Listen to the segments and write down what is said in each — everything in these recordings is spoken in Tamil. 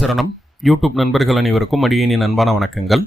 சரணம். யூடியூப் நண்பர்கள் அனைவருக்கும் அடியேனின் அன்பான வணக்கங்கள்.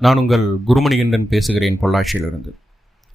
நான் உங்கள் குருமணிகண்டன் பேசுகிறேன் பொள்ளாச்சியிலிருந்து.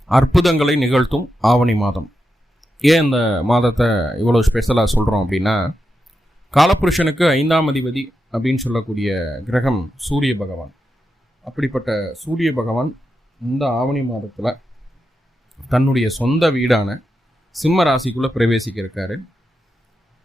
அற்புதங்களை நிகழ்த்தும் ஆவணி மாதம். ஏன் இந்த மாதத்தை இவ்வளோ ஸ்பெஷலாக சொல்கிறோம் அப்படின்னா காலப்புருஷனுக்கு ஐந்தாம் அதிபதி அப்படின்னு சொல்லக்கூடிய கிரகம் சூரிய பகவான். அப்படிப்பட்ட சூரிய பகவான் இந்த ஆவணி மாதத்தில் தன்னுடைய சொந்த வீடான சிம்ம ராசிக்குள்ளே பிரவேசிக்க இருக்காரு.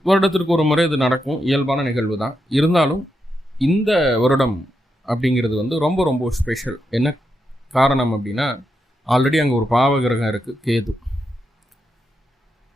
வருடத்திற்கு ஒரு முறை இது நடக்கும். இயல்பான நிகழ்வு தான் இருந்தாலும் இந்த வருடம் அப்படிங்கிறது வந்து ரொம்ப ரொம்ப ஸ்பெஷல் என்ன காரணம் அப்படின்னா ஆல்ரெடி அங்கே ஒரு பாவகிரகம் இருக்குது கேது.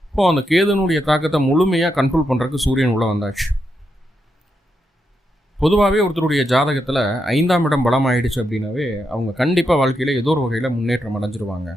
இப்போ அந்த கேதுனுடைய தாக்கத்தை முழுமையாக கண்ட்ரோல் பண்ணுறதுக்கு சூரியன் உள்ள வந்தாச்சு. பொதுவாகவே ஒருத்தருடைய ஜாதகத்தில் ஐந்தாம் இடம் பலம் ஆயிடுச்சு அப்படின்னாவே அவங்க கண்டிப்பாக வாழ்க்கையில் ஏதோ ஒரு வகையில் முன்னேற்றம் அடைஞ்சிருவாங்க.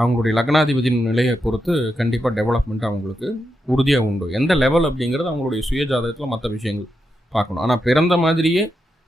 அவங்களுடைய லக்னாதிபதியின் நிலையை பொறுத்து கண்டிப்பாக டெவலப்மெண்ட் அவங்களுக்கு உறுதியாக உண்டு. எந்த லெவல் அப்படிங்கிறது அவங்களுடைய சுய ஜாதகத்தில் மற்ற விஷயங்கள் பார்க்கணும். ஆனால் பிறந்த மாதிரியே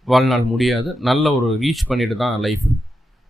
வாழ்நாள் முடியாது. நல்ல ஒரு ரீச் பண்ணிட்டு தான் லைஃப்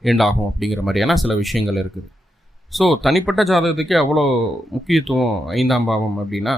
எண்ட் ஆகும் அப்படிங்கிற மாதிரியான சில விஷயங்கள் இருக்குது. ஸோ தனிப்பட்ட ஜாதகத்துக்கே அவ்வளோ முக்கியத்துவம் ஐந்தாம் பாவம் அப்படின்னா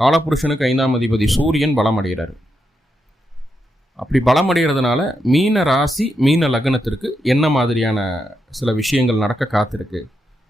காலபுருஷனுக்கு ஐந்தாம் அதிபதி சூரியன் பலம் அடைகிறார். அப்படி பலம் அடைகிறதுனால மீன ராசி மீன லக்னத்திற்கு என்ன மாதிரியான சில விஷயங்கள் நடக்க காத்திருக்கு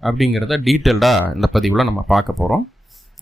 அப்படிங்கிறத டீட்டெயில்டாக இந்த பதிவில் நம்ம பார்க்க போகிறோம்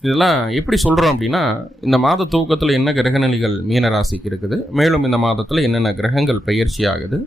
இதெல்லாம் எப்படி சொல்கிறோம் அப்படின்னா இந்த மாத தூக்கத்தில் என்ன கிரகநிலைகள் மீன ராசிக்கு இருக்குது மேலும் இந்த மாதத்தில் என்னென்ன கிரகங்கள் பயிற்சி ஆகுது.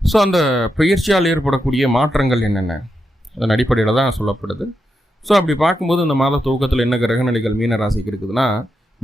ஸோ அந்த பயிற்சியால் ஏற்படக்கூடிய மாற்றங்கள் என்னென்ன? அதன் அடிப்படையில் தான் சொல்லப்படுது. ஸோ அப்படி பார்க்கும்போது இந்த மாத தூக்கத்தில் என்ன கிரகநிலைகள் மீன ராசிக்கு இருக்குதுன்னா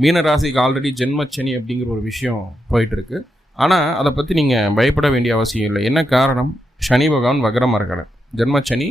மீன ராசிக்கு ஆல்ரெடி ஜென்மச்சனி அப்படிங்கிற ஒரு விஷயம் போயிட்டுருக்கு. ஆனால் அதை பற்றி நீங்கள் பயப்பட வேண்டிய அவசியம் இல்லை. என்ன காரணம்? சனி பகவான் வக்ரமாக இருக்கிறார் ஜென்மச்சனி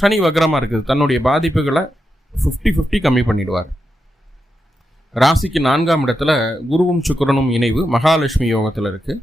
சனி வக்ரமாக இருக்குது. தன்னுடைய பாதிப்புகளை ஃபிஃப்டி ஃபிஃப்டி கம்மி பண்ணிடுவார். ராசிக்கு நான்காம் இடத்துல குருவும் சுக்கிரனும் இணைவு மகாலட்சுமி யோகத்தில் இருக்குது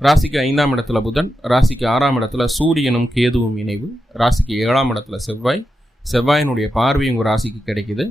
ராசிக்கு ஐந்தாம் இடத்துல புதன் ராசிக்கு ஆறாம் இடத்துல சூரியனும் கேதுவும் இணைவு ராசிக்கு ஏழாம் இடத்துல செவ்வாய் செவ்வாயினுடைய பார்வையும் உங்கள் ராசிக்கு கிடைக்குது.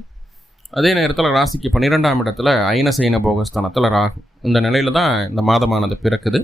அதே நேரத்தில் ராசிக்கு பன்னிரெண்டாம் இடத்துல ஐனசைன போகஸ்தானத்தில் ராகு. இந்த நிலையில தான் இந்த மாதமானது பிறக்குது.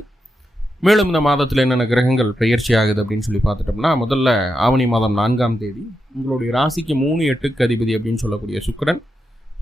மேலும் இந்த மாதத்தில் என்னென்ன கிரகங்கள் பயிற்சி ஆகுது அப்படின்னு சொல்லி பார்த்துட்டோம்னா முதல்ல ஆவணி மாதம் நான்காம் தேதி உங்களுடைய ராசிக்கு மூணு எட்டுக்கு அதிபதி அப்படின்னு சொல்லக்கூடிய சுக்கரன்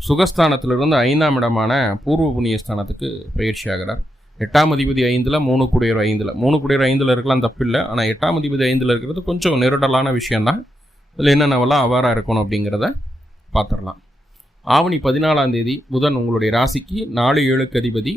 சுகஸ்தானத்திலிருந்து ஐந்தாம் இடமான பூர்வ புண்ணிய ஸ்தானத்துக்கு பயிற்சி ஆகிறார். எட்டாம் அதிபதி ஐந்தில் மூணு குடியர் ஐந்தில். மூணு குடியர் ஐந்தில் இருக்கலாம் தப்பில்லை. ஆனால் எட்டாம் அதிபதி ஐந்தில் இருக்கிறது கொஞ்சம் நெருடலான விஷயம்தான். இதில் என்னென்னவெல்லாம் அவாராக இருக்கணும் அப்படிங்கிறத பார்த்துடலாம். ஆவணி பதினாலாம் தேதி புதன் உங்களுடைய ராசிக்கு நாலு ஏழுக்கு அதிபதி.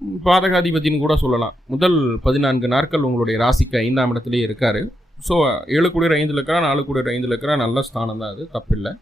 பாதகாதிபதினு பாதகாதிபதின்னு கூட சொல்லலாம். முதல் பதினான்கு நாட்கள் உங்களுடைய ராசிக்கு ஐந்தாம் இடத்துலேயே இருக்கார். ஸோ ஏழு குடியர் ஐந்தில் இருக்கிறா நாலு குடியர் ஐந்தில் இருக்கிறா நல்ல ஸ்தானம் தான் அது தப்பில்லை.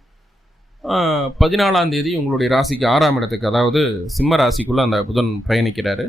பதினாலாம் தேதி உங்களுடைய ராசிக்கு ஆறாம் இடத்துக்கு அதாவது சிம்ம ராசிக்குள்ளே அந்த புதன் பயணிக்கிறாரு.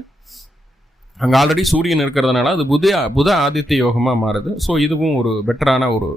அங்கே ஆல்ரெடி சூரியன் இருக்கிறதுனால அது புத புத ஆதித்ய யோகமாக மாறுது. ஸோ இதுவும் ஒரு பெட்டரான ஒரு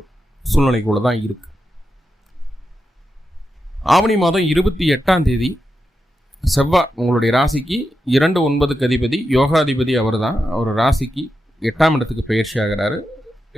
சூழ்நிலைக்குள்ளே தான் இருக்குது ஆவணி மாதம் இருபத்தி எட்டாம் தேதி செவ்வாய் உங்களுடைய ராசிக்கு இரண்டு ஒன்பதுக்கு அதிபதி யோகாதிபதி அவர் தான் அவர் ராசிக்கு எட்டாம் இடத்துக்கு பயிற்சி ஆகிறாரு.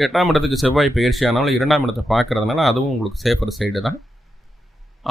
எட்டாம் இடத்துக்கு செவ்வாய் பயிற்சி ஆனாலும் இரண்டாம் இடத்தை பார்க்கறதுனால அதுவும் உங்களுக்கு சேஃபர் சைடு தான்.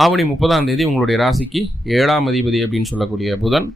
ஆவணி முப்பதாம் தேதி உங்களுடைய ராசிக்கு ஏழாம் அதிபதி அப்படின்னு சொல்லக்கூடிய புதன்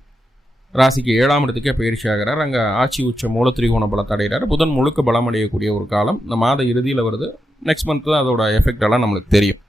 ராசிக்கு ஏழாம் இடத்துக்கே பயிற்சி ஆகிறார். அங்கே ஆட்சி உச்ச மூல திரிகோண பலத்தை அடைகிறார். புதன் முழுக்க பலம் அடையக்கூடிய ஒரு காலம். இந்த மாத இறுதியில் வருது. நெக்ஸ்ட் மந்த் தான் அதோட எஃபெக்ட் எல்லாம் நம்மளுக்கு தெரியும்.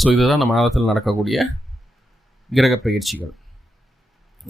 ஸோ இதுதான் அந்த மாதத்தில் நடக்கக்கூடிய கிரக பயிற்சிகள்.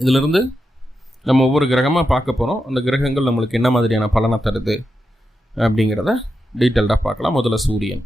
இதிலிருந்து நம்ம ஒவ்வொரு கிரகமாக பார்க்க போகிறோம் அந்த கிரகங்கள் நம்மளுக்கு என்ன மாதிரியான பலனை தருது அப்படிங்கிறத டீட்டெயில்டாக பார்க்கலாம். முதல்ல சூரியன்.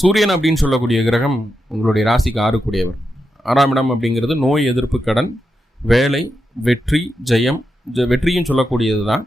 சூரியன் அப்படின்னு சொல்லக்கூடிய கிரகம் உங்களுடைய ராசிக்கு ஆறுக்கூடியவர் ஆறாம் இடம் அப்படிங்கிறது நோய் எதிர்ப்பு கடன் வேலை வெற்றி ஜெயம் ஜ வெற்றியும் சொல்லக்கூடியது தான்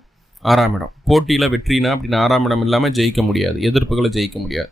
ஆறாம் இடம். போட்டியில் வெற்றினா அப்படின்னு ஆறாம் இடம் இல்லாமல் ஜெயிக்க முடியாது. எதிர்ப்புகளை ஜெயிக்க முடியாது.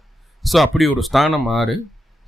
ஸோ அப்படி ஒரு ஸ்தானம் ஆறு.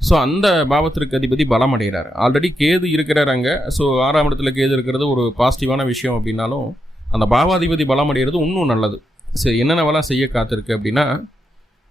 ஸோ அந்த பாவத்திற்கு அதிபதி பலம் அடைகிறார் ஆல்ரெடி கேது இருக்கிறார் அங்கே. ஸோ ஆறாம் இடத்துல கேது இருக்கிறது ஒரு பாசிட்டிவான விஷயம் அப்படின்னாலும் அந்த பாவாதிபதி பலம் அடைகிறது இன்னும் நல்லது. சரி என்னென்னவெல்லாம் செய்ய காத்திருக்கு அப்படின்னா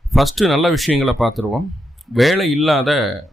ஃபஸ்ட்டு நல்ல விஷயங்களை பார்த்துருவோம். வேலை இல்லாத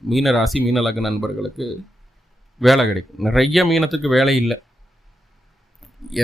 மீன ராசி மீன லக்ன நண்பர்களுக்கு வேலை கிடைக்கும். நிறைய மீனத்துக்கு வேலை இல்லை.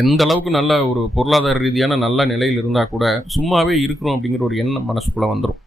எந்த அளவுக்கு நல்ல ஒரு பொருளாதார ரீதியான நல்ல நிலையில் இருந்தால் கூட சும்மாவே இருக்கிறோம் அப்படிங்கிற ஒரு எண்ணம் மனசுக்குள்ளே வந்துடும்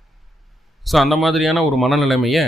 ஸோ அந்த மாதிரியான ஒரு மனநிலைமையை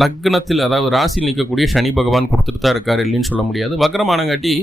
லக்னத்தில் அதாவது ராசியில் நிற்கக்கூடிய சனி பகவான் கொடுத்துட்டு தான் இருக்கார் இல்லைன்னு சொல்ல முடியாது. வக்ரமானங்காட்டி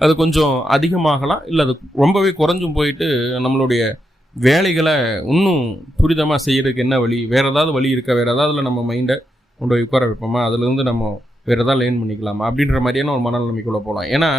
அது கொஞ்சம் அதிகமாகலாம் இல்லை அது ரொம்பவே குறைஞ்சும் போயிட்டு நம்மளுடைய வேலைகளை இன்னும் துரிதமாக செய்யறதுக்கு என்ன வழி? வேறு ஏதாவது வழி இருக்கா? வேறு ஏதாவதுல நம்ம மைண்டை கொண்டு போய் உட்கார வைப்போமா? அதுலேருந்து நம்ம வேறு எதாவது லேர்ன் பண்ணிக்கலாமா. அப்படின்ற மாதிரியான ஒரு மனநிலைமைக்குள்ளே போகலாம் ஏன்னா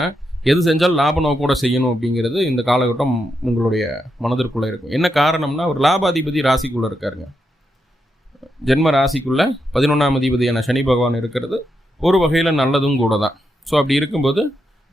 எது செஞ்சாலும் லாப நோக்கோட செய்யணும் அப்படிங்கிறது இந்த காலகட்டம் உங்களுடைய மனதிற்குள்ளே இருக்கும். என்ன காரணம்னா ஒரு லாபாதிபதி ராசிக்குள்ளே இருக்காருங்க. ஜென்ம ராசிக்குள்ளே பதினொன்றாம் அதிபதியான சனி பகவான் இருக்கிறது. ஒரு வகையில் நல்லதும் கூட தான் ஸோ அப்படி இருக்கும்போது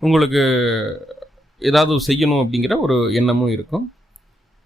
உங்களுக்கு ஏதாவது செய்யணும் அப்படிங்கிற ஒரு எண்ணமும் இருக்கும்.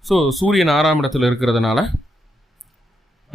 ஸோ சூரியன் ஆறாம் இடத்துல இருக்கிறதுனால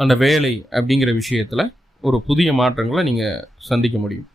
அந்த வேலை அப்படிங்கிற விஷயத்தில் ஒரு புதிய மாற்றங்களை நீங்கள் சந்திக்க முடியும்.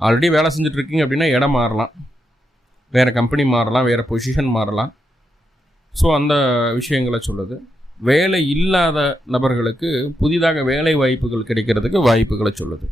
ஆல்ரெடி வேலை செஞ்சுட்ருக்கீங்க அப்படின்னா இடம் மாறலாம். வேறு கம்பெனி மாறலாம் வேறு பொசிஷன் மாறலாம். ஸோ அந்த விஷயங்களை சொல்லுது. வேலை இல்லாத நபர்களுக்கு புதிதாக வேலை வாய்ப்புகள் கிடைக்கிறதுக்கு வாய்ப்புகளை சொல்லுது.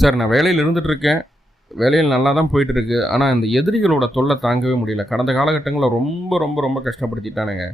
சார் நான் வேலையில் இருந்துகிட்ருக்கேன். வேலையில் நல்லா தான் போயிட்டுருக்கு. ஆனால் இந்த எதிரிகளோட தொல்லை தாங்கவே முடியல. கடந்த காலகட்டங்களில் ரொம்ப ரொம்ப ரொம்ப கஷ்டப்படுத்திட்டானுங்க.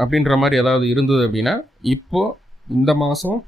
அப்படின்ற மாதிரி ஏதாவது இருந்தது அப்படின்னா இப்போது இந்த மாதம்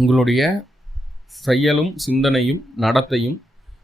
உங்களுடைய செயலும் சிந்தனையும் நடத்தையும்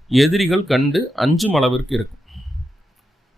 எதிரிகள் கண்டு அஞ்சும் அளவிற்கு இருக்கும்.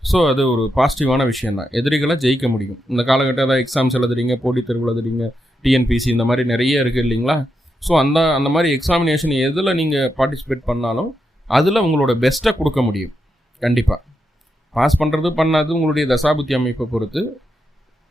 ஸோ அது ஒரு பாசிட்டிவான விஷயம் தான் எதிரிகளை ஜெயிக்க முடியும். இந்த காலகட்டத்தில் எக்ஸாம்ஸ் எழுதுறீங்க போட்டித் தேர்வு எழுதுறீங்க டிஎன்பிசி இந்த மாதிரி நிறைய இருக்குது இல்லைங்களா? ஸோ அந்த அந்த மாதிரி எக்ஸாமினேஷன் எதில் நீங்கள் பார்ட்டிசிபேட் பண்ணாலும் அதில் உங்களோட பெஸ்ட்டை கொடுக்க முடியும். கண்டிப்பாக பாஸ் பண்ணுறது பண்ணாது உங்களுடைய தசாபுத்தி அமைப்பை பொறுத்து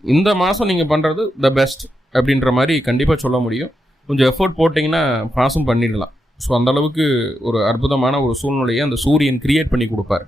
இந்த மாதம் நீங்கள் பண்ணுறது த பெஸ்ட் அப்படின்ற மாதிரி கண்டிப்பாக சொல்ல முடியும். கொஞ்சம் எஃபோர்ட் போட்டிங்கன்னா பாஸும் பண்ணிடலாம். ஸோ அந்தளவுக்கு ஒரு அற்புதமான ஒரு சூழ்நிலையை அந்த சூரியன் கிரியேட் பண்ணி கொடுப்பாரு.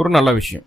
ஒரு நல்ல விஷயம்.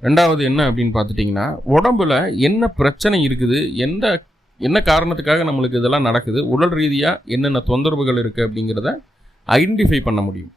ரெண்டாவது என்ன அப்படின்னு பார்த்துட்டிங்கன்னா உடம்புல என்ன பிரச்சனை இருக்குது எந்த என்ன காரணத்துக்காக நம்மளுக்கு இதெல்லாம் நடக்குது உடல் ரீதியாக என்னென்ன தொந்தரவுகள் இருக்குது அப்படிங்கிறத ஐடென்டிஃபை பண்ண முடியும்.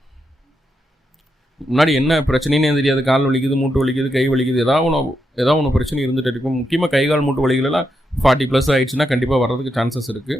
முன்னாடி என்ன பிரச்சனைனே தெரியாது கால் வலிக்குது மூட்டு வலிக்குது கை வலிக்குது ஏதாவது ஒன்று ஏதாவது ஒன்று பிரச்சனை இருந்துகிட்டு இருக்கும். முக்கியமாக கை கால் மூட்டு வலிகளெல்லாம் ஃபார்ட்டி ப்ளஸ் ஆகிடுச்சுன்னா கண்டிப்பாக வர்றதுக்கு சான்சஸ் இருக்குது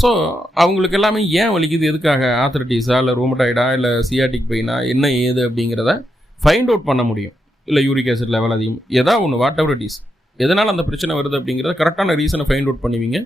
ஸோ அவங்களுக்கு எல்லாமே ஏன் வலிக்குது எதுக்காக? ஆத்தரட்டிஸா இல்லை ரூமட்டாய்டா இல்லை சியாட்டிக் பெயினா என்ன ஏது அப்படிங்கிறத ஃபைண்ட் அவுட் பண்ண முடியும். இல்லை யூரிக் ஆசிட் லெவல் அதிகம். ஏதாவது ஒன்று வாட் எவர் இட் இஸ் எதனால் அந்த பிரச்சனை வருது அப்படிங்கிறத கரெக்டான ரீசனை ஃபைண்ட் அவுட் பண்ணுவீங்க.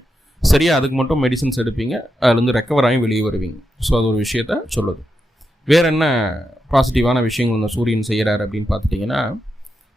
சரியாக அதுக்கு மட்டும் மெடிசன்ஸ் எடுப்பீங்க. அதுலேருந்து ரெக்கவர் ஆகி வெளியே வருவீங்க. ஸோ அது ஒரு விஷயத்த சொல்லுது. வேறு என்ன பாசிட்டிவான விஷயங்கள் இந்த சூரியன் செய்கிறாரு அப்படின்னு பார்த்துட்டிங்கன்னா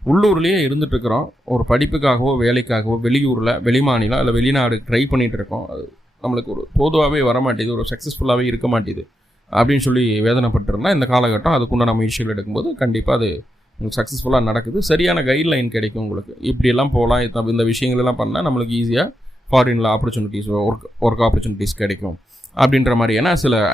உள்ளூர்லேயே இருந்துட்டு இருக்கிறோம் ஒரு படிப்புக்காகவோ வேலைக்காகவோ வெளியூரில் வெளிமாநிலம் இல்லை வெளிநாடு ட்ரை பண்ணிகிட்டு இருக்கோம். அது நம்மளுக்கு ஒரு பொதுவாகவே வரமாட்டேது ஒரு சக்ஸஸ்ஃபுல்லாகவே இருக்க மாட்டேது அப்படின்னு சொல்லி வேதனைப்பட்டிருந்தா இந்த காலகட்டம் அதுக்குண்டான முயற்சிகள் எடுக்கும்போது கண்டிப்பாக அது உங்களுக்கு சக்ஸஸ்ஃபுல்லாக நடக்குது. சரியான கைட்லைன் கிடைக்கும் உங்களுக்கு. இப்படியெல்லாம் போகலாம் இது- இந்த விஷயங்களெல்லாம் பண்ணால் நம்மளுக்கு ஈஸியாக ஃபாரினில் ஆப்பர்ச்சுனிட்டிஸ் ஒர்க் ஒர்க் ஆப்பர்ச்சுனிட்டிஸ் கிடைக்கும். அப்படின்ற மாதிரியான சில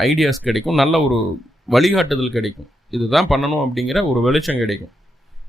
ஐடியாஸ் கிடைக்கும். நல்ல ஒரு வழிகாட்டுதல் கிடைக்கும். இதுதான் பண்ணணும் அப்படிங்கிற ஒரு வெளிச்சம் கிடைக்கும்.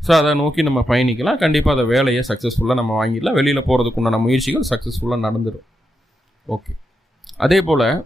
ஸோ அதை நோக்கி நம்ம பயணிக்கலாம். கண்டிப்பாக அதை வேலையை சக்ஸஸ்ஃபுல்லாக நம்ம வாங்கிடலாம். வெளியில் போகிறதுக்கு உண்டான முயற்சிகள் சக்ஸஸ்ஃபுல்லாக நடந்துடும் ஓகே அதே போல்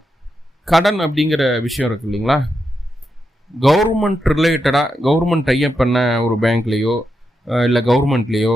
கடன் அப்படிங்கிற விஷயம் இருக்கு இல்லைங்களா? கவர்மெண்ட் ரிலேட்டடாக கவர்மெண்ட் டைப் பண்ண ஒரு பேங்க்லேயோ இல்லை கவர்மெண்ட்லேயோ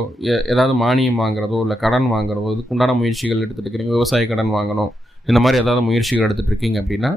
ஏதாவது மானியம் வாங்குறதோ இல்லை கடன் வாங்குறதோ இதுக்குண்டான முயற்சிகள் எடுத்துகிட்டு இருக்கிறீங்க விவசாய கடன் வாங்கணும். இந்த மாதிரி ஏதாவது முயற்சிகள் எடுத்துகிட்டு இருக்கீங்க அப்படின்னா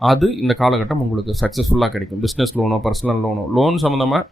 அது இந்த காலகட்டம் உங்களுக்கு சக்ஸஸ்ஃபுல்லாக கிடைக்கும். பிஸ்னஸ் லோனோ பர்சனல் லோனோ லோன் சம்மந்தமாக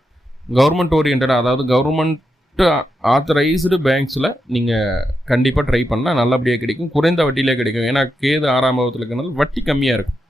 கவர்மெண்ட் ஓரியன்டாக அதாவது கவர்மெண்ட் ஆத்தரைஸ்டு பேங்க்ஸில் நீங்கள் கண்டிப்பாக ட்ரை பண்ணால் நல்லபடியாக கிடைக்கும். குறைந்த வட்டியிலே கிடைக்கும். ஏன்னா கேது ஆறாம் பாவத்தில் இருக்கிறனால வட்டி கம்மியாக இருக்கும்.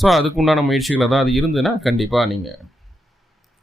ஸோ அதுக்குண்டான முயற்சிகள் அது இருந்ததுன்னா கண்டிப்பாக நீங்கள்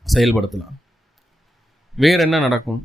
செயல்படுத்தலாம். வேறு என்ன நடக்கும்?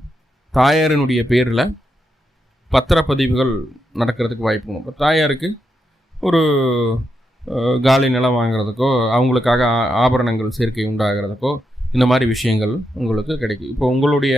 தாயாரினுடைய பேரில் பத்திரப்பதிவுகள் நடக்கிறதுக்கு வாய்ப்பு உண்டு. இப்போ தாயாருக்கு ஒரு காலி நிலம் வாங்குறதுக்கோ அவங்களுக்காக ஆபரணங்கள் சேர்க்கை உண்டாகிறதுக்கோ இந்த மாதிரி விஷயங்கள் உங்களுக்கு கிடைக்கும். இப்போ உங்களுடைய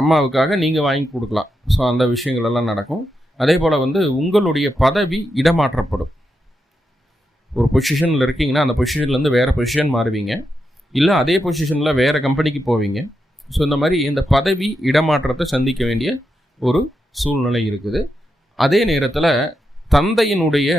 அம்மாவுக்காக நீங்கள் வாங்கி கொடுக்கலாம். ஸோ அந்த விஷயங்கள் எல்லாம் நடக்கும். அதே போல் வந்து உங்களுடைய பதவி இடமாற்றப்படும். ஒரு பொசிஷனில் இருக்கீங்கன்னா அந்த பொசிஷன்லேருந்து வேறு பொசிஷன் மாறுவீங்க. இல்லை அதே பொசிஷனில் வேறு கம்பெனிக்கு போவீங்க. ஸோ இந்த மாதிரி இந்த பதவி இடமாற்றத்தை சந்திக்க வேண்டிய ஒரு சூழ்நிலை இருக்குது. அதே நேரத்தில் தந்தையினுடைய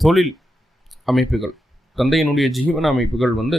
தொழில் அமைப்புகள். தந்தையினுடைய ஜீவன அமைப்புகள் வந்து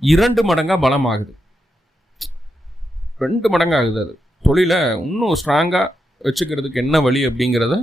இரண்டு மடங்காக பலமாகுது. ரெண்டு மடங்காகுது அது. தொழிலை இன்னும் ஸ்ட்ராங்காக வச்சுக்கிறதுக்கு என்ன வழி அப்படிங்கிறத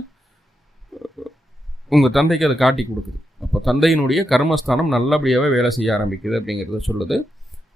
உங்கள் தந்தைக்கு அதை காட்டி கொடுக்குது. அப்போ தந்தையினுடைய கர்மஸ்தானம் நல்லபடியாகவே வேலை செய்ய ஆரம்பிக்குது அப்படிங்கிறத சொல்லுது.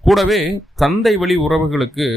கூடவே தந்தை வழி உறவுகளுக்கு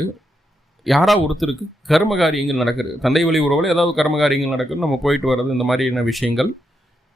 யாரா ஒருத்தருக்கு கர்ம காரியங்கள் நடக்குது. தந்தை வழி உறவில் ஏதாவது கர்ம காரியங்கள் நடக்குது நம்ம போயிட்டு வர்றது இந்த மாதிரியான விஷயங்கள்.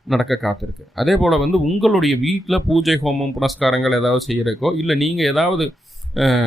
நடக்க காத்திருக்கு. அதே போல் வந்து உங்களுடைய வீட்டில் பூஜை ஹோமம் புனஸ்காரங்கள் ஏதாவது செய்கிறக்கோ இல்லை நீங்கள் ஏதாவது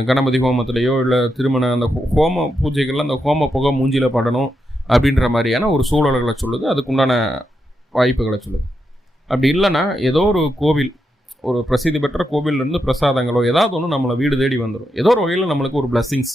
கணபதி ஹோமத்திலேயோ இல்லை திருமண அந்த ஹோ- ஹோம பூஜைகள்லாம் அந்த ஹோம புகை மூஞ்சியில் படணும் அப்படின்ற மாதிரியான ஒரு சூழல்களை சொல்லுது. அதுக்குண்டான வாய்ப்புகளை சொல்லுது. அப்படி இல்லைன்னா ஏதோ ஒரு கோவில் ஒரு பிரசித்தி பெற்ற கோவிலேருந்து பிரசாதங்களோ ஏதாவது ஒன்று நம்மளை வீடு தேடி வந்துடும் ஏதோ ஒரு வகையில் நம்மளுக்கு ஒரு பிளஸ்ஸிங்ஸ்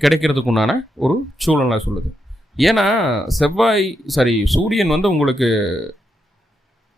கிடைக்கிறதுக்கு உண்டான ஒரு சூழலை சொல்லுது. ஏன்னா செவ்வாய் சாரி சூரியன் வந்து உங்களுக்கு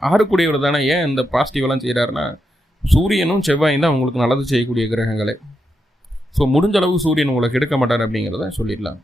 ஆறுக்கூடியவர் தானே? ஏன் இந்த பாசிட்டிவெல்லாம் செய்கிறாருன்னா சூரியனும் செவ்வாயும் தான் உங்களுக்கு நல்லது செய்யக்கூடிய கிரகங்களே. ஸோ முடிஞ்ச அளவு சூரியன் உங்களை எடுக்க மாட்டார் அப்படிங்கிறத சொல்லிடலாம்.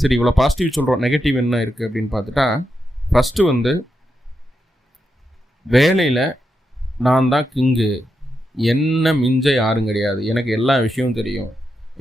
சரி இவ்வளோ பாசிட்டிவ் சொல்கிறோம் நெகட்டிவ் என்ன இருக்குது அப்படின்னு பார்த்துட்டா ஃபஸ்ட்டு வந்து வேலையில் நான் தான் கிங்கு. என்ன மிஞ்ச யாரும் கிடையாது. எனக்கு எல்லா விஷயமும் தெரியும்.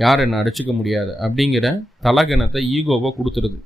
யார் என்னை அடிச்சுக்க முடியாது. அப்படிங்கிற தலகணத்தை ஈகோவை கொடுத்துருது.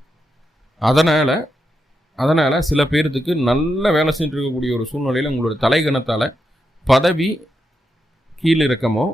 அதனால் அதனால் சில பேர்த்துக்கு நல்ல வேலை செஞ்சுருக்கக்கூடிய இருக்கக்கூடிய ஒரு சூழ்நிலையில் உங்களோட தலைகணத்தால் பதவி கீழிறக்கமோ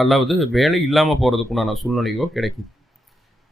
அல்லது வேலை இல்லாமல் போகிறதுக்குண்டான சூழ்நிலையோ கிடைக்கும்.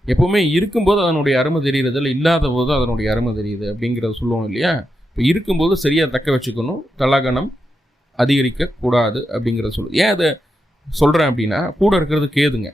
எப்போவுமே இருக்கும்போது அதனுடைய அருமை தெரியுறது இல்லை இல்லாத போது அதனுடைய அருமை தெரியுது அப்படிங்கிறத சொல்லுவோம் இல்லையா? இப்போ இருக்கும்போது சரியாக தக்க வச்சுக்கணும் தலகணம் அதிகரிக்கக்கூடாது அப்படிங்கிறத சொல்லு. ஏன் அதை சொல்கிறேன் அப்படின்னா கூட இருக்கிறது கேதுங்க.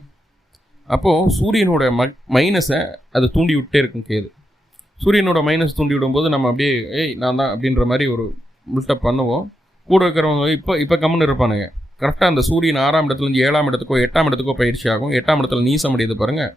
அப்போது சூரியனோட ம மைனஸை அது தூண்டி விட்டே இருக்கும் கேது. சூரியனோட மைனஸ் தூண்டி விடும்போது நம்ம அப்படியே ஏய் நான் தான் அப்படின்ற மாதிரி ஒரு பில்டப் பண்ணுவோம். கூட இருக்கிறவங்க இப்போ இப்போ கம்முன்னு இருப்பானுங்க. கரெக்டாக அந்த சூரியன் ஆறாம் இடத்துலேருந்து ஏழாம் இடத்துக்கோ எட்டாம் இடத்துக்கோ பயிற்சி ஆகும். எட்டாம் இடத்துல நீச முடியுது பாருங்கள்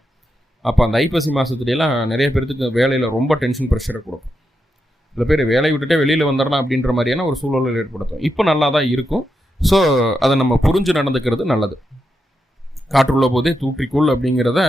அப்போ அந்த ஐப்பசி மாதத்துலலாம் நிறைய பேர்த்துக்கு வேலையில் ரொம்ப டென்ஷன் ப்ரெஷரை கொடுக்கும். சில பேர் வேலையை விட்டுட்டே வெளியில் வந்துடலாம் அப்படின்ற மாதிரியான ஒரு சூழலை ஏற்படுத்தும். இப்போ நல்லா தான் இருக்கும். ஸோ அதை நம்ம புரிஞ்சு நடந்துக்கிறது நல்லது. காற்றுள்ள போதே தூற்றிக்கொள் அப்படிங்கிறத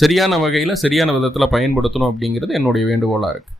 சரியான வகையில் சரியான விதத்தில் பயன்படுத்தணும் அப்படிங்கிறது என்னுடைய வேண்டுகோளாக இருக்குது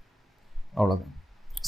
அவ்வளோதான்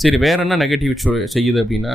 சரி வேற என்ன நெகட்டிவ் செய்யுது அப்படின்னா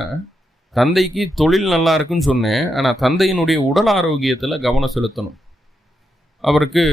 தந்தைக்கு தொழில் நல்லா இருக்குன்னு சொன்னேன் ஆனால் தந்தையினுடைய உடல் ஆரோக்கியத்தில் கவனம் செலுத்தணும். அவருக்கு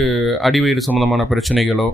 அடிவயிறு சம்மந்தமான பிரச்சனைகளோ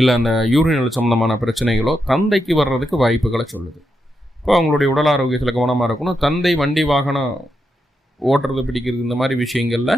இல்லை அந்த யூரினல் சம்மந்தமான பிரச்சனைகளோ தந்தைக்கு வர்றதுக்கு வாய்ப்புகளை சொல்லுது. இப்போ அவங்களுடைய உடல் ஆரோக்கியத்தில் கவனமாக இருக்கணும். தந்தை வண்டி வாகனம் ஓட்டுறது பிடிக்கிறது இந்த மாதிரி விஷயங்களில்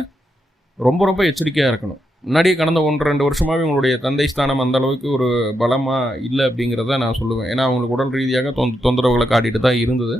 ரொம்ப ரொம்ப எச்சரிக்கையாக இருக்கணும். முன்னாடியே கடந்த ஒன்று ரெண்டு வருஷமாகவே உங்களுடைய தந்தை ஸ்தானம் அந்த அளவுக்கு ஒரு பலமாக இல்லை அப்படிங்கிறத நான் சொல்லுவேன். ஏன்னா அவங்களுக்கு உடல் ரீதியாக தொந்த தொந்தரவுகளை காட்டிட்டு தான் இருந்தது.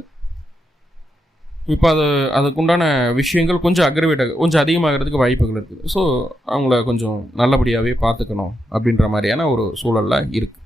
இப்போ அது அதுக்குண்டான விஷயங்கள் கொஞ்சம் அக்ரவேட் கொஞ்சம் அதிகமாகிறதுக்கு வாய்ப்புகள் இருக்குது. ஸோ அவங்கள கொஞ்சம் நல்லபடியாகவே பார்த்துக்கணும் அப்படின்ற மாதிரியான ஒரு சூழலில் இருக்குது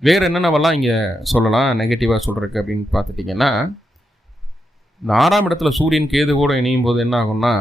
வேறு என்னென்னவெல்லாம் இங்கே சொல்லலாம் நெகட்டிவாக சொல்கிறதுக்கு அப்படின்னு பார்த்துட்டிங்கன்னா இந்த ஆறாம் இடத்துல சூரியன் கேது கூட இணையும் போது என்ன ஆகும்னா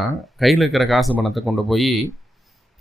கையில் இருக்கிற காசு பணத்தை கொண்டு போய்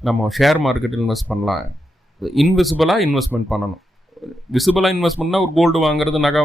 நம்ம ஷேர் மார்க்கெட்டில் இன்வெஸ்ட் பண்ணலாம். இன்விசிபிளாக இன்வெஸ்ட்மெண்ட் பண்ணணும். விசிபிளாக இன்வெஸ்ட்மெண்ட்னா ஒரு கோல்டு வாங்குறது நகை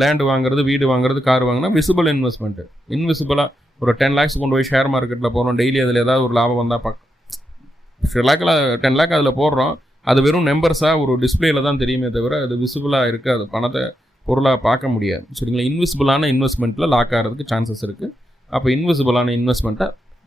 லேண்டு வாங்குறது வீடு வாங்குறது கார் வாங்கினா விசிபிள் இன்வெஸ்ட்மெண்ட்டு இன்விசிபிளாக ஒரு டென் லேக்ஸ் கொண்டு போய் ஷேர் மார்க்கெட்டில் போகிறோம் டெய்லி அதில் ஏதாவது ஒரு லாபம் வந்தால் பார்க்க லேக்கில் டென் லேக் அதில் போடுறோம். அது வெறும் நம்பர்ஸாக ஒரு டிஸ்பிளேயில் தான் தெரியுமே தவிர அது விசிபிளாக இருக்காது பணத்தை பொருளாக பார்க்க முடியாது. சரிங்களா? இன்விசிபிளான இன்வெஸ்ட்மெண்ட்டில் லாக் ஆகிறதுக்கு சான்சஸ் இருக்குது அப்போ இன்விசிபிளான இன்வெஸ்ட்மெண்ட்டை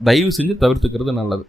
தயவு செஞ்சு தவிர்த்துக்கிறது நல்லது.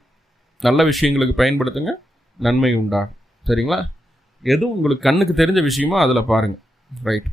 நல்ல விஷயங்களுக்கு பயன்படுத்துங்க நன்மை உண்டா சரிங்களா? எது உங்களுக்கு கண்ணுக்கு தெரிஞ்ச விஷயமோ அதில் பாருங்கள் ரைட்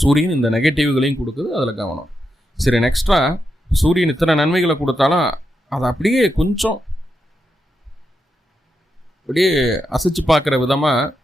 சூரியன் இந்த நெகட்டிவ்களையும் கொடுக்குது அதில் கவனம். சரி நெக்ஸ்ட்ரா சூரியன் இத்தனை நன்மைகளை கொடுத்தாலும் அதை அப்படியே கொஞ்சம் அப்படியே அசைச்சு பார்க்குற விதமாக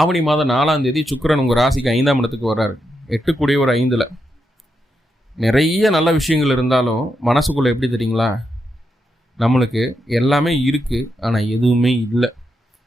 ஆவணி மாதம் நாலாம் தேதி சுக்கரன் உங்கள் ராசிக்கு ஐந்தாம் இடத்துக்கு வர்றாரு. எட்டு கூடிய ஒரு ஐந்தில். நிறைய நல்ல விஷயங்கள் இருந்தாலும் மனசுக்குள்ளே எப்படி தெரியுங்களா? நம்மளுக்கு எல்லாமே இருக்குது ஆனால் எதுவுமே இல்லை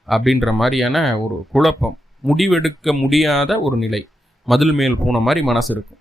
அப்படின்ற மாதிரியான ஒரு குழப்பம் முடிவெடுக்க முடியாத ஒரு நிலை மதில் மேல் போன மாதிரி மனசு இருக்கும்.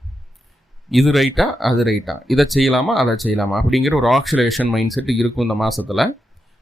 இது ரைட்டா அது ரைட்டா இதை செய்யலாமா அதை செய்யலாமா? அப்படிங்கிற ஒரு ஆக்சிலேஷன் மைண்ட் செட் இருக்கும் இந்த மாதத்தில்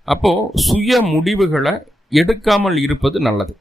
அப்போது சுய முடிவுகளை எடுக்காமல் இருப்பது நல்லது.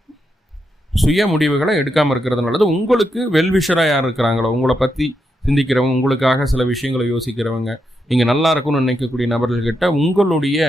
சுய முடிவுகளை எடுக்காமல் இருக்கிறது நல்லது. உங்களுக்கு வெல்விஷராக யார் இருக்கிறாங்களோ உங்களை பற்றி சிந்திக்கிறவங்க உங்களுக்காக சில விஷயங்களை யோசிக்கிறவங்க நீங்கள் நல்லா இருக்கும்னு நினைக்கக்கூடிய நபர்கள்கிட்ட உங்களுடைய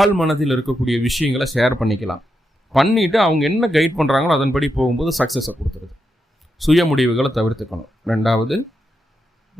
ஆள் மனதில் இருக்கக்கூடிய விஷயங்களை ஷேர் பண்ணிக்கலாம். பண்ணிவிட்டு அவங்க என்ன கைட் பண்ணுறாங்களோ அதன்படி போகும்போது சக்ஸஸை கொடுத்துருது. சுய முடிவுகளை தவிர்த்துக்கணும். ரெண்டாவது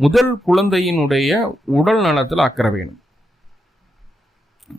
முதல் குழந்தையினுடைய உடல் நலத்தில் அக்கறை வேணும்.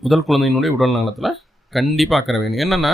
முதல் குழந்தையினுடைய உடல் நலத்தில் கண்டிப்பாக அக்கறை வேணும். என்னென்னா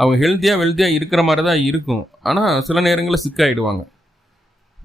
அவங்க ஹெல்த்தியாக வெல்த்தியாக இருக்கிற மாதிரி தான் இருக்கும். ஆனால் சில நேரங்களில் சிக்காயிடுவாங்க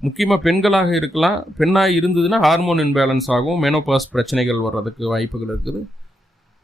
முக்கியமாக பெண்களாக இருக்கலாம். பெண்ணாக இருந்ததுன்னா ஹார்மோன் இன்பேலன்ஸ் ஆகும். மெனோபாஸ் பிரச்சனைகள் வர்றதுக்கு வாய்ப்புகள் இருக்குது.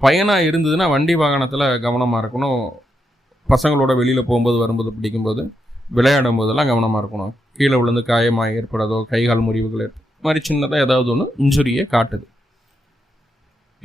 பையனாக இருந்ததுன்னா வண்டி வாகனத்தில் கவனமாக இருக்கணும். பசங்களோட வெளியில் போகும்போது வரும்போது பிடிக்கும்போது விளையாடும் போதெல்லாம் கவனமாக இருக்கணும். கீழே விழுந்து காயமாக ஏற்படுறதோ கைகால் முறிவுகள் ஏற்படும் மாதிரி சின்னதாக ஏதாவது ஒன்று இன்ஜுரியை காட்டுது.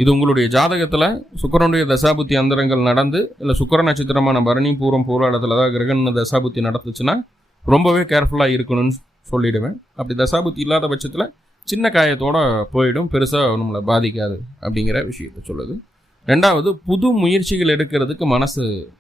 இது உங்களுடைய ஜாதகத்தில் சுக்கரனுடைய தசாபுத்தி அந்தரங்கள் நடந்து இல்லை சுக்கர நட்சத்திரமான பரணி பூரம் பூராளத்தில் தான் கிரகண தசாபுத்தி நடத்துச்சுன்னா ரொம்பவே கேர்ஃபுல்லாக இருக்கணும்னு சொல்லிடுவேன். அப்படி தசாபுத்தி இல்லாத பட்சத்தில் சின்ன காயத்தோட போயிடும். பெருசாக நம்மளை பாதிக்காது அப்படிங்கிற விஷயத்த சொல்லுது. ரெண்டாவது புது முயற்சிகள் எடுக்கிறதுக்கு மனசு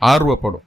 ஆர்வப்படும்.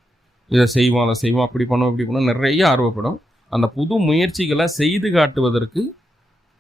இதை செய்வோம் அதை செய்வோம் அப்படி பண்ணோம் இப்படி பண்ணோம் நிறைய ஆர்வப்படும். அந்த புது முயற்சிகளை செய்து காட்டுவதற்கு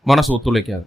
மனசு ஒத்துழைக்காது.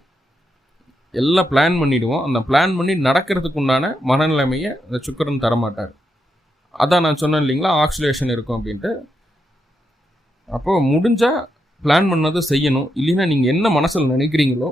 எல்லாம் பிளான் பண்ணிவிடுவோம் அந்த பிளான் பண்ணி நடக்கிறதுக்கு உண்டான மனநிலைமையை அந்த சுக்கரன் தரமாட்டார். அதான் நான் சொன்னேன் இல்லைங்களா? ஆக்சிலேஷன் இருக்கும் அப்படின்ட்டு. அப்போது முடிஞ்சால் பிளான் பண்ணதை செய்யணும். இல்லைன்னா நீங்கள் என்ன மனசில் நினைக்கிறீங்களோ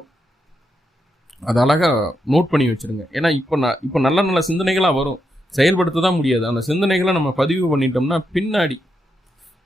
அது அழகாக நோட் பண்ணி வச்சுருங்க. ஏன்னா இப்போ நான் இப்போ நல்ல நல்ல சிந்தனைகளாக வரும். செயல்படுத்த தான் முடியாது. அந்த சிந்தனைகளை நம்ம பதிவு பண்ணிட்டோம்னா பின்னாடி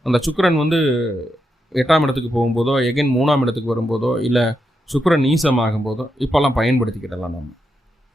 அந்த சுக்கரன் வந்து எட்டாம் இடத்துக்கு போகும்போதோ எகைன் மூணாம் இடத்துக்கு வரும்போதோ இல்லை சுக்கரன் நீசமாகும் போதோ இப்போல்லாம் பயன்படுத்திக்கிடலாம் நம்ம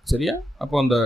சரியா? அப்போ அந்த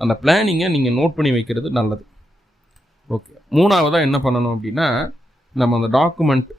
அந்த பிளானிங்கை நீங்கள் நோட் பண்ணி வைக்கிறது நல்லது. ஓகே மூணாவதாக என்ன பண்ணணும் அப்படின்னா நம்ம அந்த டாக்குமெண்ட்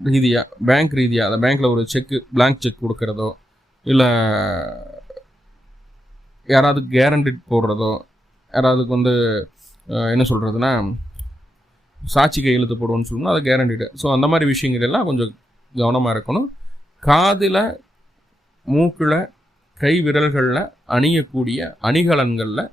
ரீதியாக பேங்க் ரீதியாக அந்த பேங்க்கில் ஒரு செக்கு பிளாங்க் செக் கொடுக்கறதோ இல்லை யாராவது கேரண்டி போடுறதோ யாராவதுக்கு வந்து என்ன சொல்கிறதுனா சாட்சி கையெழுத்து போடுவோம்னு சொல்லணும்னா அது கேரண்டிடு ஸோ அந்த மாதிரி விஷயங்கள் எல்லாம் கொஞ்சம் கவனமாக இருக்கணும். காதில் மூக்கில் கை விரல்களில் அணியக்கூடிய அணிகலன்களில்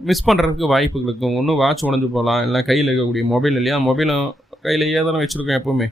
மிஸ் பண்ணுறதுக்கு வாய்ப்புகள் இருக்கும் வாட்ச் உடஞ்சு போகலாம். இல்லை கையில் இருக்கக்கூடிய மொபைல் இல்லையா? மொபைலும் கையிலேயே தானே வச்சுருக்கோம் எப்போவுமே.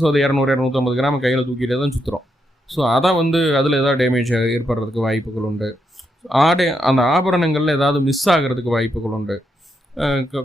ஸோ அது இரநூறு இரநூத்தம்பது கிராம் கையில் தூக்கிட்டே தான் சுற்றுறோம் ஸோ அதான் வந்து அதில் ஏதாவது டேமேஜ் ஏற்படுறதுக்கு வாய்ப்புகள் உண்டு. ஆடை அந்த ஆபரணங்களில் ஏதாவது மிஸ் ஆகிறதுக்கு வாய்ப்புகள் உண்டு.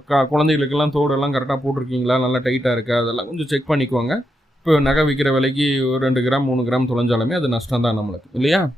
க- குழந்தைகளுக்கெல்லாம் தோடெல்லாம் கரெக்டாக போட்டிருக்கீங்களா? நல்லா டைட்டாக இருக்கா? அதெல்லாம் கொஞ்சம் செக் பண்ணிக்குவாங்க. இப்போ நகை விற்கிற விலைக்கு ஒரு ரெண்டு கிராம் மூணு கிராம் தொலைஞ்சாலுமே அது நஷ்டம் தான் நம்மளுக்கு. இல்லையா?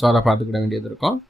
ஸோ அதை பார்த்துக்கிட வேண்டியது இருக்கும்.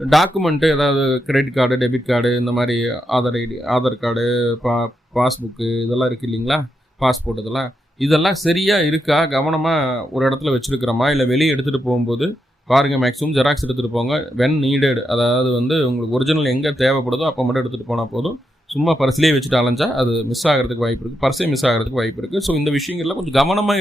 டாக்குமெண்ட்டு ஏதாவது கிரெடிட் கார்டு டெபிட் கார்டு இந்த மாதிரி ஆதார் ஐடி ஆதார் கார்டு பா பாஸ்புக்கு இதெல்லாம் இருக்குது இல்லைங்களா? பாஸ்போர்ட் இதெல்லாம். இதெல்லாம் சரியாக இருக்கா? கவனமாக ஒரு இடத்துல வச்சுருக்கிறோமா? இல்லை வெளியே எடுத்துகிட்டு போகும்போது பாருங்கள் மேக்ஸிமம் ஜெராக்ஸ் எடுத்துகிட்டு போங்க. வென் நீடட் அதாவது வந்து உங்களுக்கு ஒரிஜினல் எங்கே தேவைப்படுதோ அப்போ மட்டும் எடுத்துகிட்டு போனால் போதும். சும்மா பர்ஸ்லேயே வச்சுட்டு அலைஞ்சா அது மிஸ் ஆகிறதுக்கு வாய்ப்பு இருக்குது பர்ஸே மிஸ் ஆகிறதுக்கு வாய்ப்பு இருக்குது ஸோ இந்த விஷயங்கள்லாம் கொஞ்சம் கவனமாக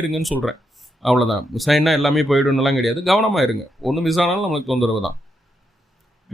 இருங்கன்னு சொல்கிறேன் அவ்வளோதான் மிஸ் ஆகினா எல்லாமே போயிடும்னுலாம் கிடையாது. கவனமாக இருங்க. ஒன்று மிஸ் ஆனாலும் நம்மளுக்கு தொந்தரவு தான்.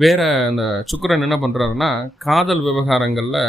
வேற அந்த சுக்கரன் என்ன பண்ணுறாருன்னா காதல் விவகாரங்களில்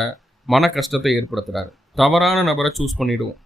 மன கஷ்டத்தை ஏற்படுத்துறாரு. தவறான நபரை சூஸ் பண்ணிடுவோம்.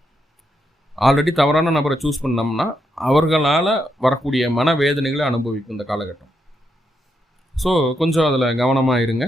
ஆல்ரெடி தவறான நபரை சூஸ் பண்ணோம்னா அவர்களால் வரக்கூடிய மனவேதனைகளை அனுபவிக்கும் இந்த காலகட்டம். ஸோ கொஞ்சம் அதில் கவனமாக இருங்க.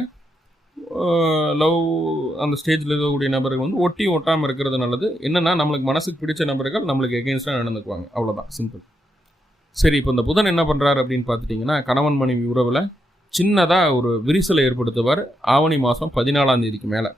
லவ் அந்த ஸ்டேஜில் இருக்கக்கூடிய நபர்கள் வந்து ஒட்டி ஒட்டாமல் இருக்கிறது நல்லது. என்னென்னா நம்மளுக்கு மனசுக்கு பிடிச்ச நபர்கள் நம்மளுக்கு எகெயின்ஸ்டாக நடந்துக்குவாங்க. அவ்வளோதான் சிம்பிள் சரி இப்போ இந்த புதன் என்ன பண்ணுறாரு அப்படின்னு பார்த்துட்டிங்கன்னா கணவன் மனைவி உறவில் சின்னதாக ஒரு விரிசலை ஏற்படுத்துவார். ஆவணி மாதம் பதினாலாம் தேதிக்கு மேலே.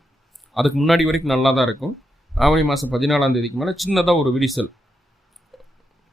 அதுக்கு முன்னாடி வரைக்கும் நல்லா தான் இருக்கும். ஆவணி மாதம் பதினாலாம் தேதிக்கு மேலே சின்னதாக ஒரு விரிசல்.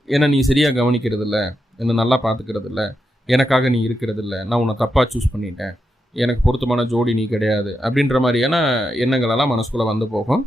ஏன்னா நீ சரியாக கவனிக்கிறது இல்லை என்னை நல்லா பார்த்துக்கிறது இல்லை எனக்காக நீ இருக்கிறது இல்லை நான் உன்னை தப்பாக சூஸ் பண்ணிட்டேன். எனக்கு பொருத்தமான ஜோடி நீ கிடையாது. அப்படின்ற மாதிரியான எண்ணங்களெல்லாம் மனசுக்குள்ளே வந்து போகும்.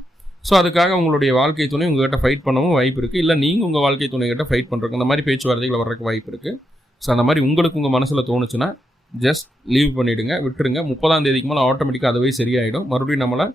ஸோ அதுக்காக உங்களுடைய வாழ்க்கை துணை உங்ககிட்ட ஃபைட் பண்ணவும் வாய்ப்பு இருக்குது இல்லை நீங்கள் உங்கள் வாழ்க்கை துணைகிட்ட ஃபைட் பண்ணுறக்கு அந்த மாதிரி பேச்சுவார்த்தைகள் வர்றதுக்கு வாய்ப்பு இருக்குது ஸோ அந்த மாதிரி உங்களுக்கு உங்கள் மனசில் தோணுச்சுன்னா ஜஸ்ட் லீவ் பண்ணிவிடுங்க விட்டுருங்க. முப்பதாம் தேதிக்கு மேலே ஆட்டோமேட்டிக்காக அதுவே சரியாயிடும். மறுபடியும் நம்மளை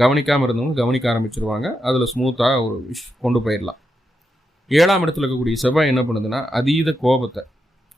கவனிக்காமல் இருந்தவங்க கவனிக்க ஆரம்பிச்சிருவாங்க. அதில் ஸ்மூத்தாக ஒரு விஷ் கொண்டு போயிடலாம். ஏழாம் இடத்துல இருக்கக்கூடிய செவ்வாய் என்ன பண்ணுதுன்னா அதீத கோபத்தை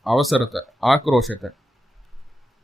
அவசரத்தை ஆக்ரோஷத்தை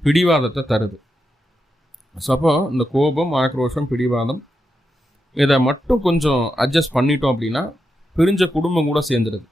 பிடிவாதத்தை தருது. ஸோ அப்போ இந்த கோபம் ஆக்ரோஷம் பிடிவாதம் இதை மட்டும் கொஞ்சம் அட்ஜஸ்ட் பண்ணிட்டோம் அப்படின்னா பிரிஞ்ச குடும்பம் கூட சேர்ந்துடுது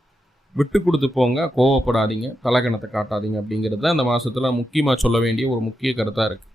விட்டு கொடுத்து போங்க கோவப்படாதீங்க தலைகணத்தை காட்டாதீங்க அப்படிங்கிறது தான் இந்த மாதத்தில் முக்கியமாக சொல்ல வேண்டிய ஒரு முக்கிய கருத்தாக இருக்குது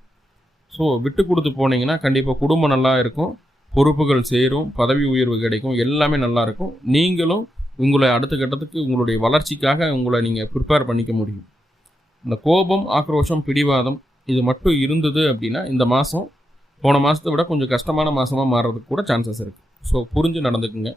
ஸோ விட்டு கொடுத்து போனீங்கன்னா கண்டிப்பாக குடும்பம் நல்லா இருக்கும் பொறுப்புகள் சேரும் பதவி உயர்வு கிடைக்கும் எல்லாமே நல்லா இருக்கும். நீங்களும் உங்களை அடுத்த கட்டத்துக்கு உங்களுடைய வளர்ச்சிக்காக உங்களை நீங்கள் ப்ரிப்பேர் பண்ணிக்க முடியும். இந்த கோபம் ஆக்ரோஷம் பிடிவாதம் இது மட்டும் இருந்தது அப்படின்னா இந்த மாதம் போன மாதத்தை விட கொஞ்சம் கஷ்டமான மாதமாக மாறுறதுக்கு கூட சான்சஸ் இருக்குது ஸோ புரிஞ்சு நடந்துக்குங்க.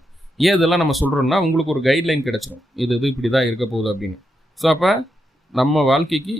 ஏன் இதெல்லாம் நம்ம சொல்கிறோம்னா உங்களுக்கு ஒரு கைட்லைன் கிடச்சிரும். இது இது இப்படி தான் இருக்க போகுது அப்படின்னு. ஸோ அப்போ நம்ம வாழ்க்கைக்கு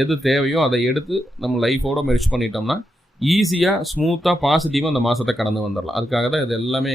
எது தேவையோ அதை எடுத்து நம்ம லைஃபோட மெரிச் பண்ணிட்டோம்னா ஈஸியாக ஸ்மூத்தாக பாசிட்டிவாக அந்த மாதத்தை கடந்து வந்துடலாம். அதுக்காக தான் இது எல்லாமே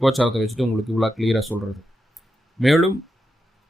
கோச்சாரத்தை வச்சுட்டு உங்களுக்கு இவ்வளோ கிளியராக சொல்கிறது மேலும்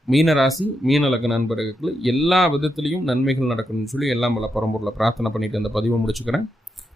மீன ராசி மீன லக்ன நண்பர்களுக்கு எல்லா விதத்திலையும் நன்மைகள் நடக்கணும்னு சொல்லி எல்லாம் பல பரம்பூரில் பிரார்த்தனை பண்ணிட்டு அந்த பதிவை முடிச்சுக்கிறேன்.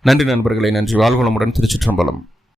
நன்றி நண்பர்களை நன்றி. வாழ்வளமுடன் திருச்சிற்றம்பலம்.